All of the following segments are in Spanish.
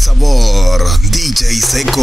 sabor, DJ Seco.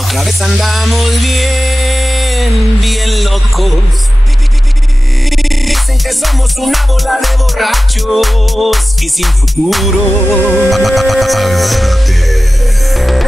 Otra vez andamos bien, bien locos. Dicen que somos una bola de borrachos y sin futuro.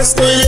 Estoy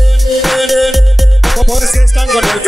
por si están con el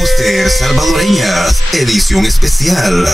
Custer Salvadoreñas, edición especial.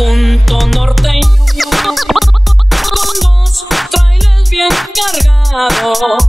Conjunto norteño con dos trailers bien cargados.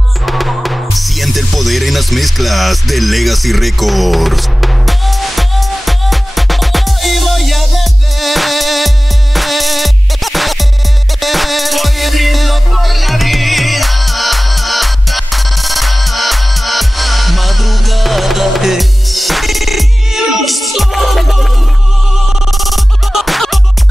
Siente el poder en las mezclas de Legacy Records.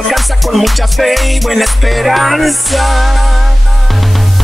Alcanza con mucha fe y buena esperanza.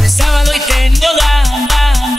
Sábado y tengo ganas.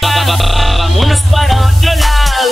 Vámonos para otro lado.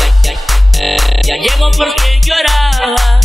Ya llego porque lloraba.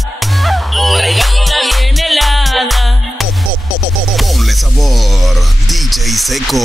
Ahora ya está bien helada. Ponle sabor, DJ Seco.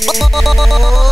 Entre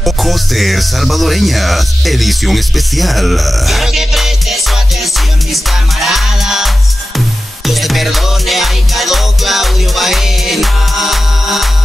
vida. Custer Salvadoreñas, edición especial. Quiero que preste su atención, mis camaradas. Dios te perdone, ahí quedó Claudio Baena.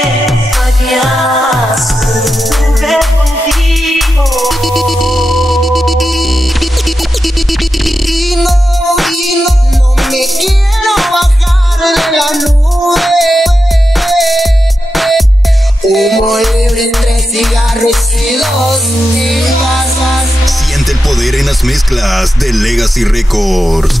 Las mezclas de Legacy Records.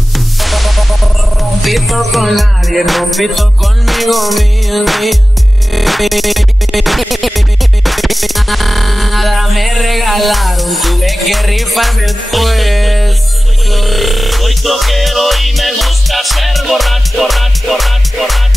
Compito con nadie, compito conmigo mismo. Nada me regalaron, tuve que rifarme pues. Soy toquero y me gusta ser borracho, borracho, borracho,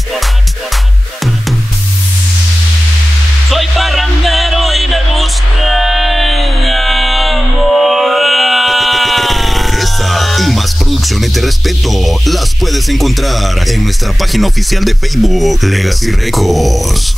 las puedes encontrar en nuestra página oficial de Facebook, Legacy Records.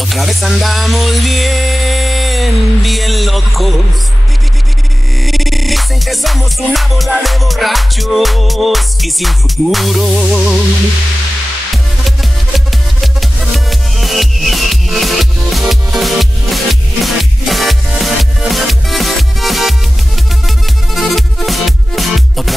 Otra vez andamos bien, bien locos. Dicen que somos una bola de borrachos y sin futuro.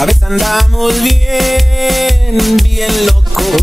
Otra vez andamos bien, bien locos,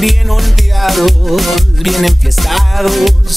bien ondeados, bien enfiestados.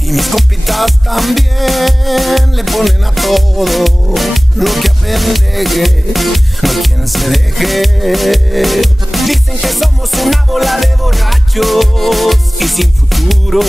Y mis compitas también le ponen a todo lo que apendeje, hay quien se deje. Dicen que somos una bola de borrachos y sin futuro.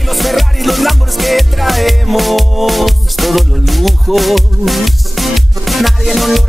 Y los Ferraris, los Lambos que traemos, todos los lujos.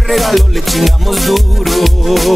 Nadie nos lo regaló, le chingamos duro.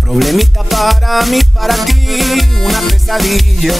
Problemita para mí, para ti, una pesadilla.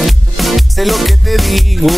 Sé lo que te digo,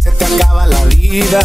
se te acaba la vida.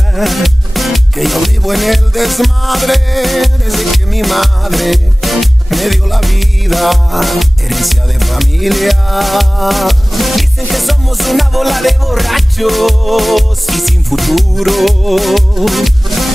Que yo vivo en el desmadre desde que mi madre me dio la vida, herencia de familia. Dicen que somos una bola de borrachos y sin futuro.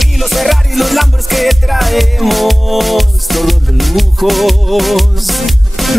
Y los Ferrari, los Lambros que traemos, todos los lujos.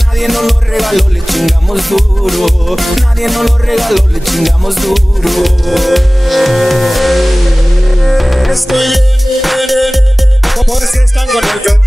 Nadie nos lo regaló, le chingamos duro. Nadie nos lo regaló, le chingamos duro. Estoy bien, porque están con el yo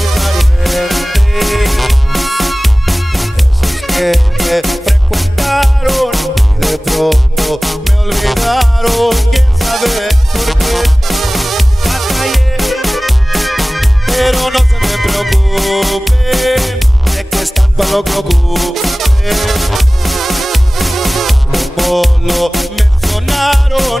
no mencionaron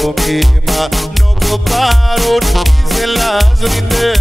Con Ima no coparon y se las brindé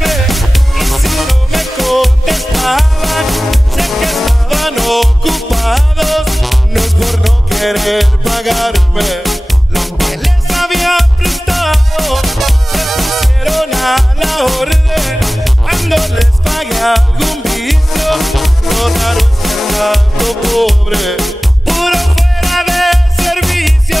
pobre, puro fuera de servicio.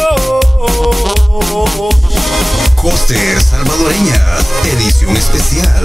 Costes salvadoreñas, edición especial.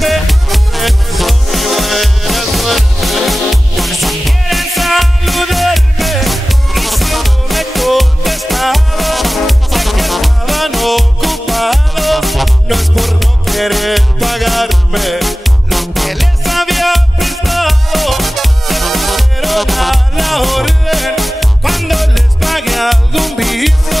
cuando les pague algún vicio.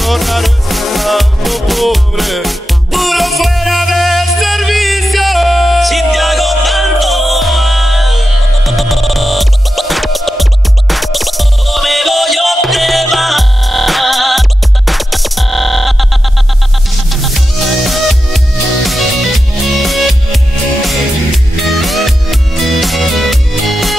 Lo raro es pobre.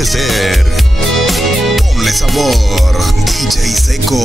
enloquecer. Ponle sabor, DJ Seco.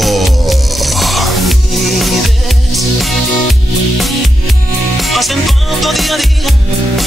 Hacen Acentuando día a día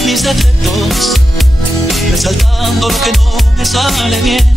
mis defectos, resaltando lo que no me sale bien,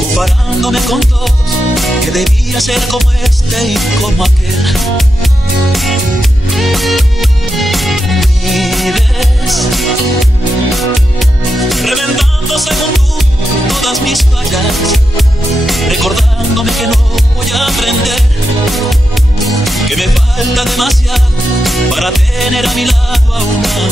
comparándome con todos que debía ser como este y como aquel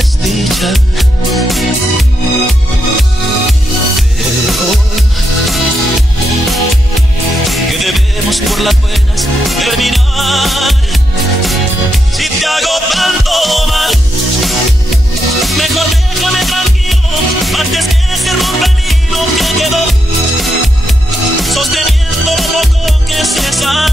just the touch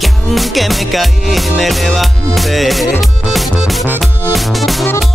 que aunque me caí me levanté.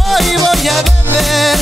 Hoy voy a beber,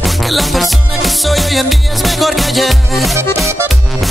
porque la persona que soy hoy en día es mejor que ayer.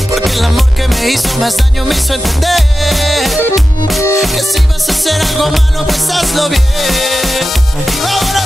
Porque el amor que me hizo más daño me hizo entender que si vas a hacer algo malo pues hazlo bien. Y ahora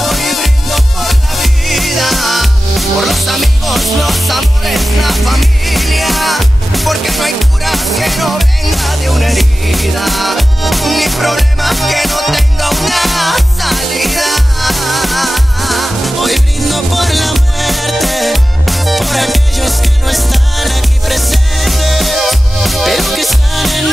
hoy brindo por la vida, por los amigos, los amores, la familia, porque no hay que no venga de una herida, ni problema que no tenga una salida.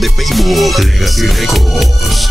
de Facebook Legacy Records.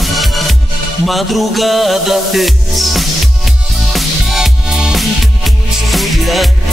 Madrugada es. Intento estudiar.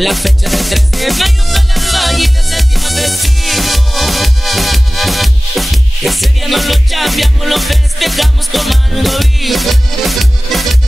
La fecha del 3 de mayo para las águilas el día festivo. Ese día no lo chambeamos, lo festejamos tomando vino.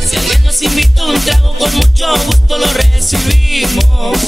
Si alguien nos invita un trago, con mucho gusto lo recibimos.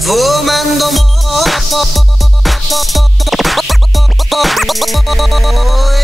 Fumando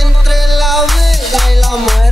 entre la vida y la muerte.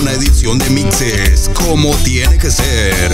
una edición de mixes como tiene que ser.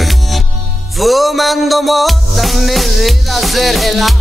Fumando mota, mi vida se relaja.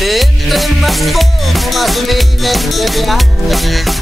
Entre más fumas, mi mente viaja.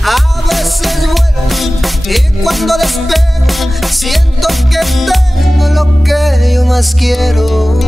A veces vuelo y cuando despego, siento que tengo lo que yo más quiero.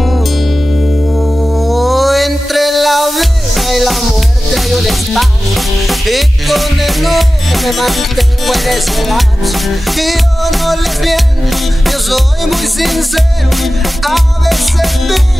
Entre la vida y el amor traigo el espacio. Y con el no me mantengo en ese lapso. Y yo no les miento, yo soy muy sincero. A veces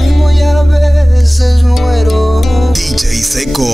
vivo y a veces muero. DJ Seco.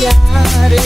Yeah.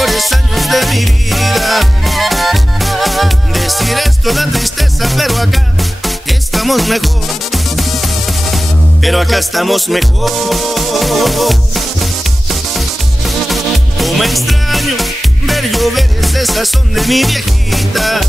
Mejores años de mi vida, decir esto da tristeza, pero acá estamos mejor. Pero acá estamos mejor. Como extraño ver llover ese sazón de mi viejita.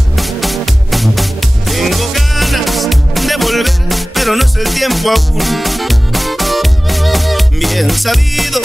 Tengo ganas de volver, pero no es el tiempo aún. Bien sabido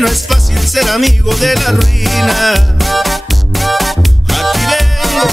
no es fácil ser amigo de la ruina. Aquí vengo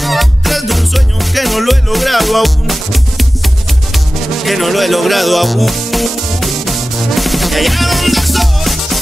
tras de un sueño que no lo he logrado aún. Que no lo he logrado aún. Y allá donde soy,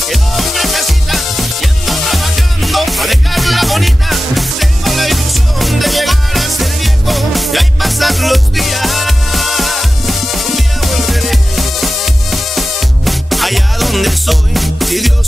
quedó una casita, yendo trabajando para dejarla bonita. Tengo la ilusión de llegar a ser viejo y ahí pasar los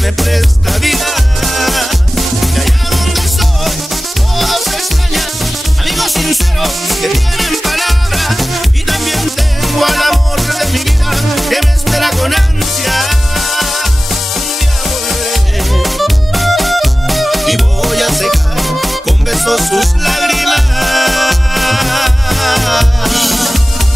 me presta vida. Y allá donde soy, todos extrañan, amigos sinceros que tienen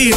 Y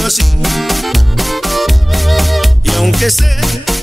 aunque sé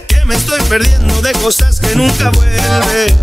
que me estoy perdiendo de cosas que nunca vuelven,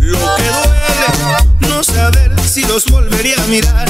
lo que duele no saber si los volvería a mirar,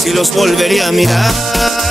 si los volvería a mirar.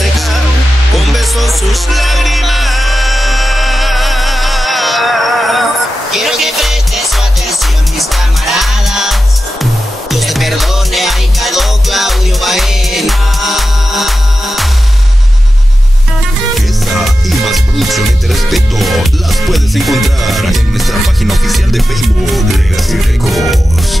De las puedes encontrar en nuestra página oficial de Facebook, Legacy Records.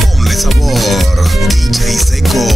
Ponle sabor, DJ Seco.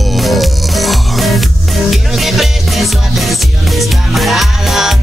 Quiero que prestes su atención, mis camaradas.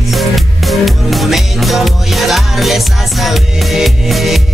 Por un momento voy a darles a saber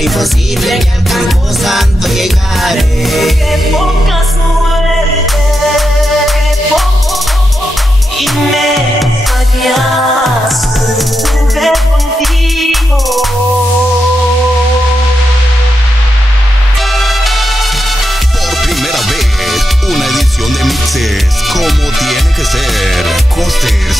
imposible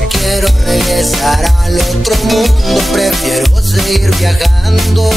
No quiero regresar al otro mundo, prefiero seguir viajando.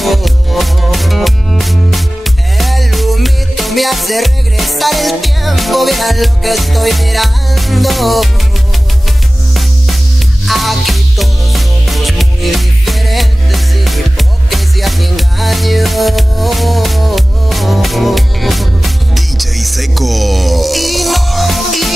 El humito me hace regresar el tiempo, vean lo que estoy mirando. Aquí todos somos muy diferentes, sin hipocresía ni engaño. DJ Seco. Y no, y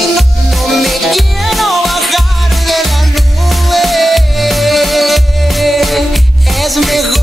Es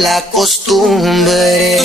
la costumbre.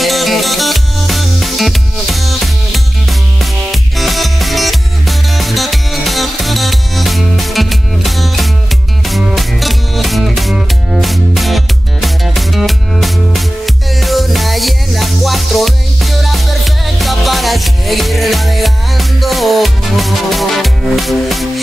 Luna llena, 420 hora perfecta para seguir navegando.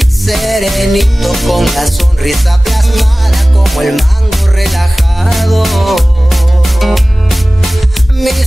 Serenito con la sonrisa plasmada como el mango relajado.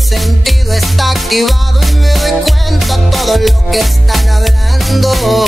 Sentido está activado y me doy cuenta todo lo que están hablando.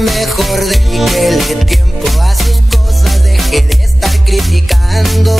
Mejor dediquele tiempo a sus cosas, deje de estar criticando.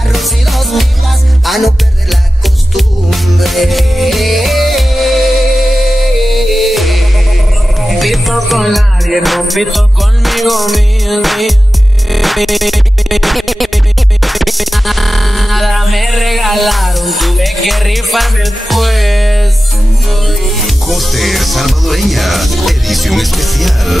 Coster Salvadoreña. Edición especial.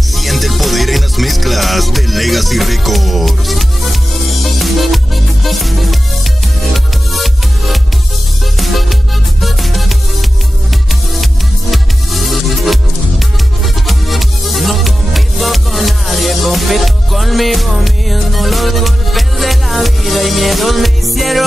Siente el poder en las mezclas de Legacy Records. No compito con nadie, compito conmigo mismo. Los golpes de la vida y miedos me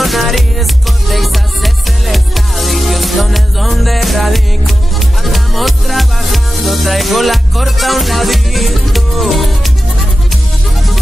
hicieron arisco. Texas es el estado y Houston es donde radico. Andamos trabajando, traigo la corta a un ladito.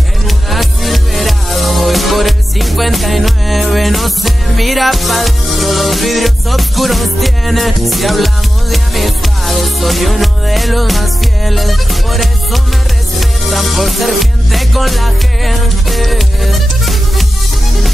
En una Silverado voy por el 59, no se mira pa' dentro, los vidrios oscuros tiene. Si hablamos de amistades, soy uno de los más fieles, por eso me respetan, por ser gente con la gente.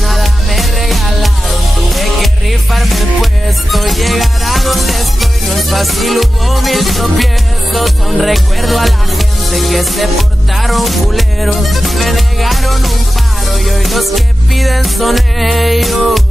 Nada me regalaron, tuve que rifarme el puesto, llegar a donde estoy. No es fácil, hubo mil tropiezos, son recuerdo a la gente que se portaron culeros, me negaron un paro y hoy los que piden son ellos.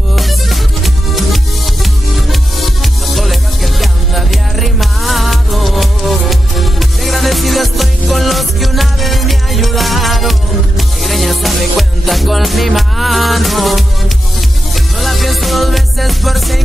No toleras que te anda de arrimado, de agradecido estoy con los que una vez me ayudaron, mi greña sabe cuenta con mi mano. Dos veces por si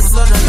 ass on the